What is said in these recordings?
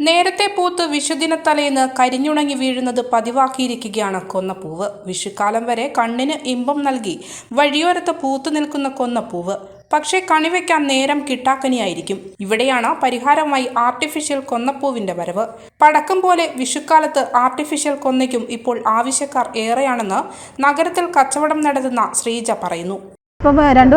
നേരത്തെ പൂത്ത് വിഷുദിനത്തലേന്ന് കരിഞ്ഞുണങ്ങി വീഴുന്നത് പതിവാക്കിയിരിക്കുകയാണ് കൊന്നപ്പൂവ്. വിഷുക്കാലം വരെ കണ്ണിന് ഇമ്പം നൽകി വഴിയോരത്ത് പൂത്തു നിൽക്കുന്ന കൊന്നപ്പൂവ്. പക്ഷേ കണിവയ്ക്കാൻ നേരം കിട്ടാക്കനിയായിരിക്കും. ഇവിടെയാണ് പരിഹാരമായി ആർട്ടിഫിഷ്യൽ കൊന്നപ്പൂവിന്റെ വരവ്. പടക്കം പോലെ വിഷുക്കാലത്ത് ആർട്ടിഫിഷ്യൽ കൊന്നയ്ക്കും ഇപ്പോൾ ആവശ്യക്കാർ ഏറെയാണെന്ന് നഗരത്തിൽ കച്ചവടം നടത്തുന്ന ശ്രീജ പറയുന്നു. ഇപ്പം രണ്ട്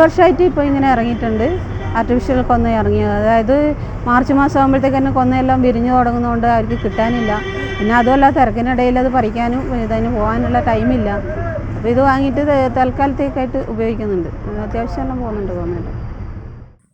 വർഷമായിട്ട് ഇപ്പോൾ ഇങ്ങനെ ഇറങ്ങിയിട്ടുണ്ട്. ആർട്ടിഫിഷ്യൽ കൊന്ന ഇറങ്ങിയത്. അതായത് മാർച്ച് മാസം ആകുമ്പോഴത്തേക്ക് തന്നെ കൊന്നയെല്ലാം വിരിഞ്ഞു തുടങ്ങുന്നതുകൊണ്ട് അവർക്ക് കിട്ടാനില്ല. പിന്നെ അതുമല്ല തിരക്കിനിടയിൽ അത് പറിക്കാനും ഇതിന് പോകാനുള്ള ടൈമില്ല. അപ്പോൾ ഇത് വാങ്ങിയിട്ട് തൽക്കാലത്തേക്കായിട്ട് ഉപയോഗിക്കുന്നുണ്ട്. അത്യാവശ്യമെല്ലാം പോകുന്നുണ്ട് തോന്നുന്നുണ്ട്.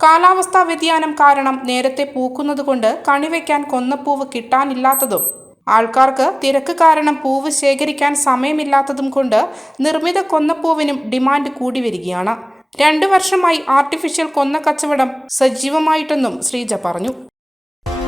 കാലാവസ്ഥാ വ്യതിയാനം കാരണം നേരത്തെ പൂക്കുന്നത് കൊണ്ട് കണിവയ്ക്കാൻ കൊന്നപ്പൂവ് കിട്ടാനില്ലാത്തതും ആൾക്കാർക്ക് തിരക്ക് കാരണം പൂവ് ശേഖരിക്കാൻ സമയമില്ലാത്തതും കൊണ്ട് നിർമ്മിത കൊന്നപ്പൂവിനും ഡിമാൻഡ് കൂടി വരികയാണ്. രണ്ടു വർഷമായി ആർട്ടിഫിഷ്യൽ കൊന്ന കച്ചവടം സജീവമായിട്ടെന്നും ശ്രീജ പറഞ്ഞു.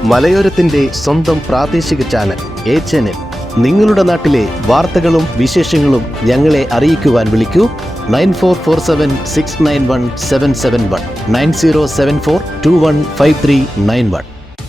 മലയോരത്തിന്റെ സ്വന്തം പ്രാദേശിക ചാനൽ എ ചാനൽ നിങ്ങളുടെ നാട്ടിലെ വാർത്തകളും വിശേഷങ്ങളും ഞങ്ങളെ അറിയിക്കുവാൻ വിളിക്കൂ. Nine four four seven six nine one seven seven one. Nine zero seven four two one five three nine one.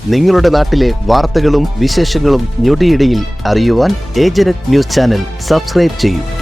നിങ്ങളുടെ നാട്ടിലെ വാർത്തകളും വിശേഷങ്ങളും ഞൊടിയിടയിൽ അറിയുവാൻ ഏജനറ്റ് ന്യൂസ് ചാനൽ സബ്സ്ക്രൈബ് ചെയ്യൂ.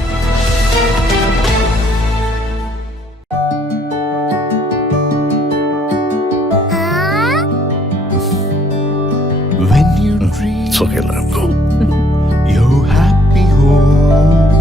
It's okay, let him go. your happy home,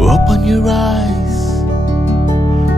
open your eyes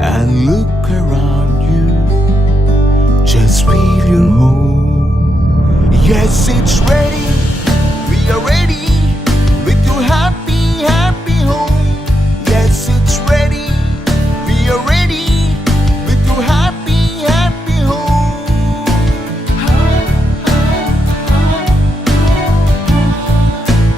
and look around you. Just feel your home. Yes, it's ready. We are ready